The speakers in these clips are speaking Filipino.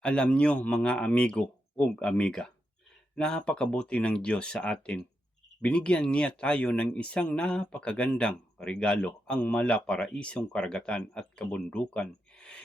Alam nyo mga amigo ug amiga, napakabuti ng Diyos sa atin. Binigyan niya tayo ng isang napakagandang regalo, ang malaparaisong karagatan at kabundukan.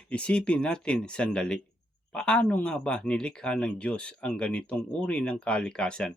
Isipin natin sandali, paano nga ba nilikha ng Diyos ang ganitong uri ng kalikasan?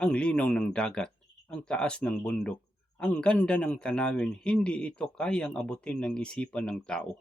Ang linaw ng dagat, ang taas ng bundok, ang ganda ng tanawin, hindi ito kayang abutin ng isipan ng tao.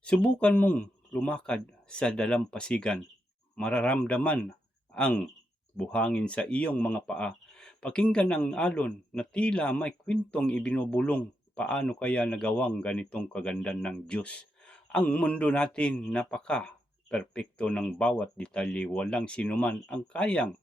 Subukan mong lumakad sa dalampasigan. Mararamdaman ang buhangin sa iyong mga paa. Pakinggan ang alon na tila may kwentong ibinubulong. Paano kaya nagawang ganitong kagandan ng Diyos? Ang mundo natin napaka perpekto ng bawat detalye. Walang sinuman ang kayang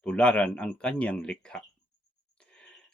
tularan ang kanyang likha.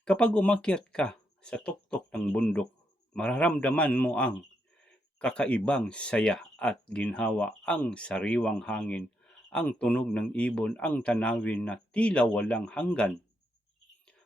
Kapag umakyat ka sa tuktok ng bundok, mararamdaman mo ang kakaibang saya at ginhawa ang sariwang hangin, ang tunog ng ibon, ang tanawin na tila walang hanggan.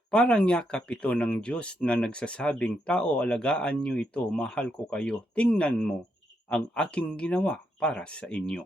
Parang yakap ito ng Diyos na nagsasabing, Tao, alagaan niyo ito, mahal ko kayo, tingnan mo ang aking ginawa para sa inyo.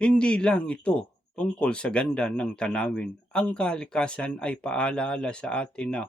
Hindi lang ito tungkol sa ganda ng tanawin. Ang kalikasan ay paalala sa atin na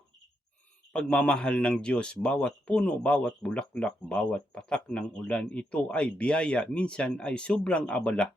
pagmamahal ng Diyos, bawat puno, bawat bulaklak, bawat patak ng ulan, ito ay biyaya, minsan ay sobrang abala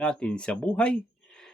natin sa buhay,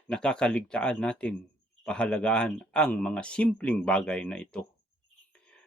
nakakaligtaan natin pahalagahan ang mga simpleng bagay na ito.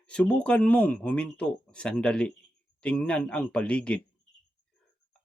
Subukan mong huminto sandali, tingnan ang paligid,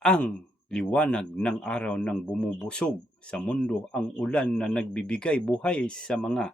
ang liwanag ng araw ng bumubusog sa mundo, ang ulan na nagbibigay buhay sa mga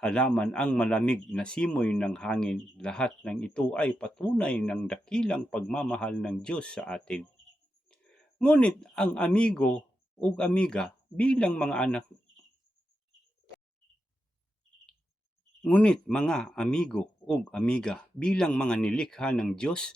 halaman, ang malamig na simoy ng hangin, lahat ng ito ay patunay ng dakilang pagmamahal ng Diyos sa atin. Ngunit ang amigo ug amiga bilang mga anak Ngunit mga amigo ug amiga bilang mga nilikha ng Diyos,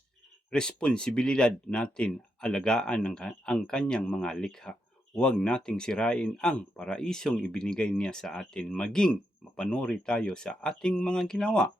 responsibilidad natin alagaan ang, ang kanyang mga likha. Huwag nating sirain ang paraisong ibinigay niya sa atin. Maging mapanuri tayo sa ating mga ginawa.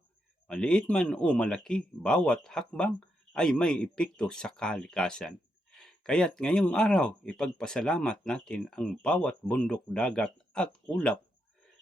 Maliit man o malaki, bawat hakbang ay may epekto sa kalikasan. Kaya't ngayong araw, ipagpasalamat natin ang bawat bundok, dagat at ulap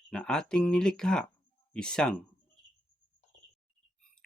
na ating nilikha. Isang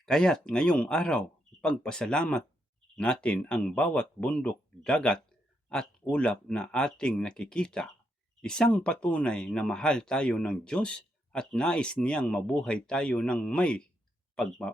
Kaya't ngayong araw, ipagpasalamat natin ang bawat bundok, dagat at ulap na ating nakikita. Isang patunay na mahal tayo ng Diyos at nais niyang mabuhay tayo ng may, pagpa,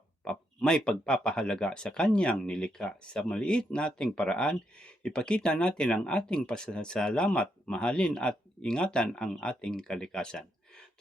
may pagpapahalaga sa kanyang nilikha. Sa maliit nating paraan, ipakita natin ang ating pasasalamat, mahalin at ingatan ang ating kalikasan.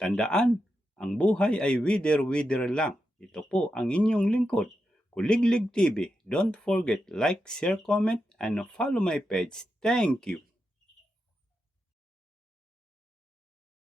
Tandaan, ang buhay ay wither-wither lang. Ito po ang inyong lingkod, Kuliglig TV. Don't forget like, share, comment, and follow my page. Thank you.